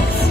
Thanks.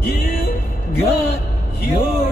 You got your